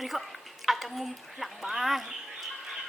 อันนี้ก็อาจจะมุมหลังบ้าน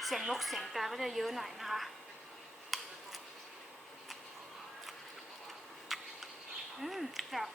เสียงนกเสียงกาก็จะเยอะหน่อยนะคะอืมแบบ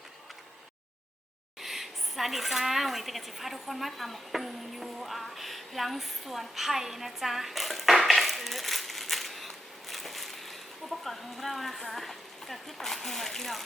สวัสดีจ้าวันนี้เจอกันจิพาทุกคนมาตามหมกคุงอยู่อ่าหลังสวนไผ่นะจ๊ะอุปกรณ์ของเรานะคะก็คือตัดหัวพี่ดอก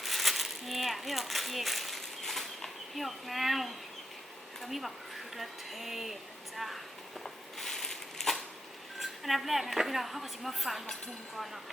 เนี่ยพี่ดอกเย็กพี่ดอกนาวแล้วมีแบบ กระเทศจ้ะอันดับแรกนะคะพี่ดอกเขาก็จะมาฟานหมกคุงก่อนเนาะ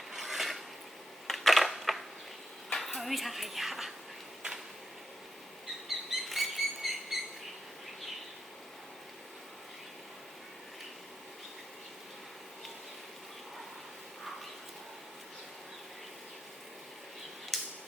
เขาไม่มีทางขยะ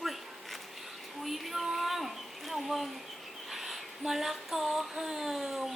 อุ้ย อุ้ยพี่น้องพี่น้องเบิ่งมะละกอเหิม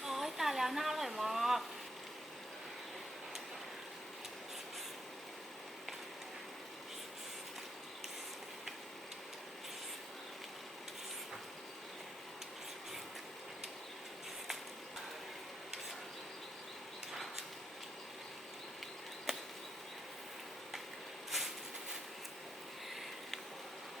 โอ้ยตายแล้วน่าอร่อยมาก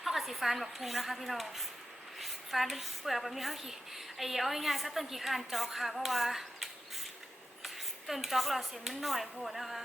เท่ากับสี ฟานแบบพุงนะคะพี่น้องฟานเป็นเปลือกแบบนี้เท่าขี่ไอเอาง่ายๆซะต้นขี่คานจอกค่ะ เพราะว่าต้นจอกเราเส้นมันหน่อยโหนะคะ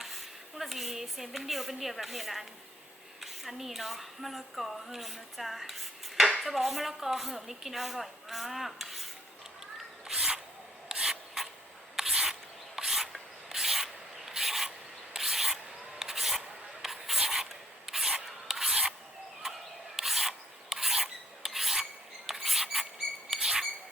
มันก็สีเส้นเป็นเดียวเป็นเดียวแบบนี้แหละอันอันนี้เนาะมะละกอเหิมนะจ๊ะจะบอกว่ามะละกอเหิมนี่กินอร่อยมาก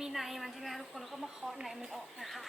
มีในมันใช่ไหมทุกคนแล้วก็มาเคาะในมันออกนะคะ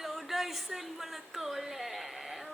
เราได้เส้นมะละกอแล้ว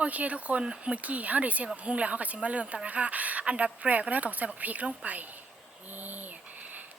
โอเคทุกคนเมื่อกี้เฮาได้เสียบักฮุงแล้วเฮาก็สิมาเริ่มตามนะคะ อันดับแรกก็ได้ต้องใส่บักพริกลงไป นี่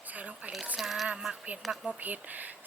ใส่ลงไปเลยจ้ามักเผ็ดมักบ่เผ็ด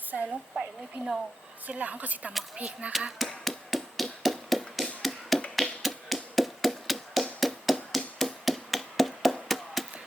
ใส่ลงไปเลยพี่น้องเสร็จแล้วเฮาก็สิตำบักพริกนะคะ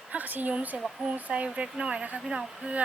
เฮาก็สิยุ้มเสียบักฮุงใส่เล็กน้อยนะคะ พี่น้องเพื่อ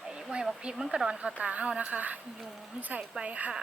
ไอ้ไว้บักพริกมันกระดอนเข้าตาเฮานะคะ ยุ้มใส่ไปค่ะ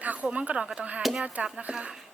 ถ้า โคมังกระดองก็ต้องหาแนวจับนะคะ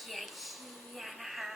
หมักเคียเคียนะคะ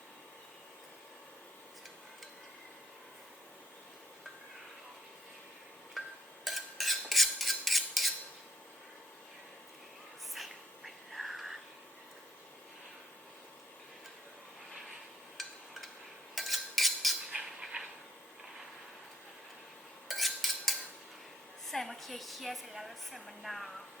ใส่มาเคี่ยเคียเสร็จแล้วแล้วใส่มะนาว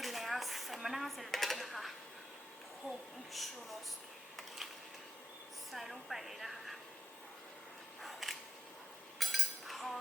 ร็จแล้วใส่มะนาวเสร็จแล้วนะคะผงชูรสใส่ลงไปเลยนะคะ พอ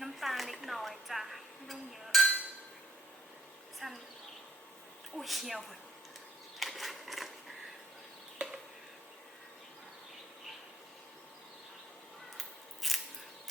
น้ำตาลเล็กน้อยจ้ะไม่ต้องเยอะฉันอุ้ยเหี่ยวหมด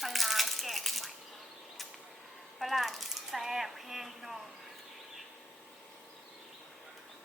ปลาร้าแกะใหม่ปลาร้าแซ่บแห้งพี่น้อง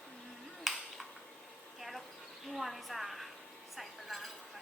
อืมแกะแล้วนัว เลยจ้ะใส่ปลาร้าลงไป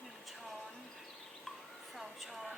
หนึ่งช้อนสองช้อน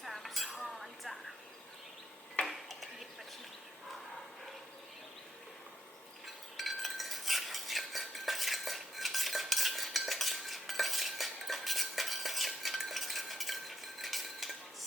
สามช้อนจ้ะหยิบมาที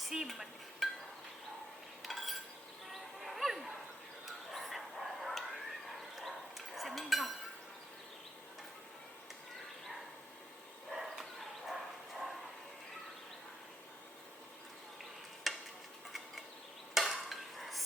ซิมมันอืมแซ่บแน่นอน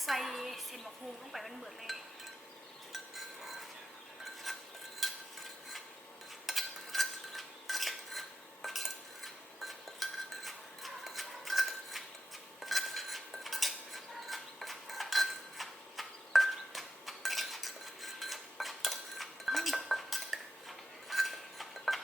ใส่เส้นมะฮูลงไปมันเหมือนเลย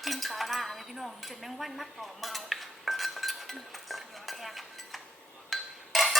กินสาลาเลยพี่น้องจนแมงวันมัดต่อมาเอาอืมสุดยอดแท้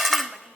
ชิมมันนี่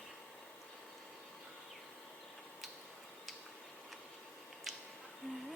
อืม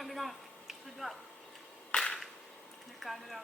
แซ่บแม่พี่น้องสุดยอดในการเลือ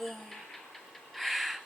กตับบกฮุง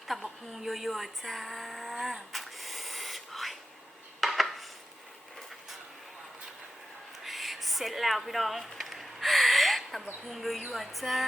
ตับบกฮุงยัวๆจ้าเสร็จแล้วพี่น้องตับบกฮุงยัวๆจ้า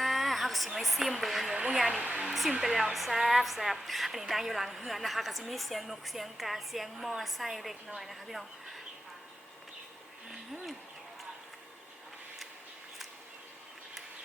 ฮักสิไม่ซิมเบอร์เหนียวพวกยานี่ซิมไปแล้วแซ่บแซ่บอันนี้นั่งอยู่หลังเฮือนนะคะ ก็จะมีเสียงนกเสียงกาเสียงมอไซค์เล็กน้อยนะคะพี่น้อง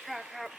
ครับครับ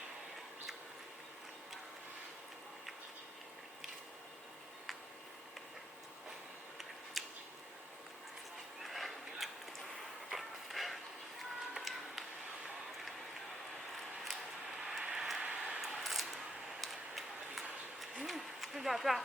พี่จอยพี่จอย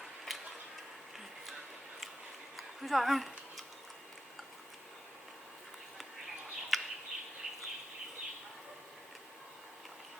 พี่ชายอะ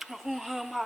เราคงเฮิมค่ะ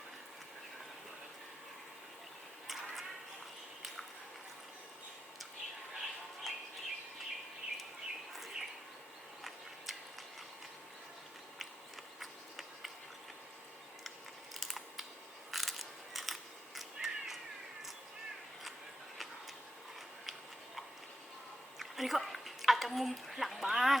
นนี้ก็อาจจะ มุมหลังบ้าน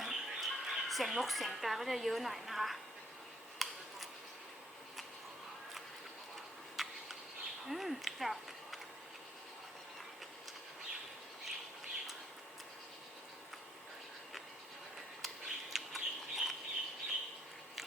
เสียงนกเสียงกาก็จะเยอะหน่อยนะคะอืมแบบ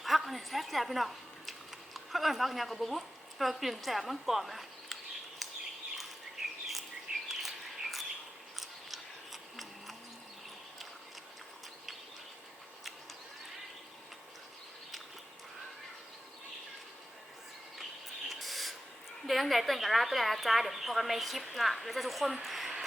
พักอันนี้แซ่บแซ่บพี่น้องพักอันพักเนี่ยกับบุ๊บเรากลิ่นแซ่บมันกรอบนะ เดี๋ยวยังไงเตือนกันลาไปแล้วจ้าเดี๋ยวพอกันในคลิปนะแล้วจะทุกคน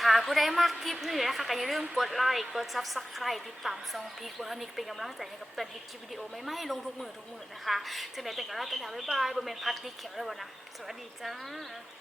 ถ้าผู้ใดมากคลิปนี้นะคะก็อย่าลืมกดไลค์กดซับสไครต์ติดตามซองพีคบนนิกเป็นกำลังใจให้กับเตือนเฮ็ดคลิปวิดีโอใหม่ๆลงทุกมือทุกมือนะคะจังได๋แต่ก็แล้วแต่แล้วบ๊ายบายบ่แมนพักดีเขียวแล้วบ่นะสวัสดีจ้า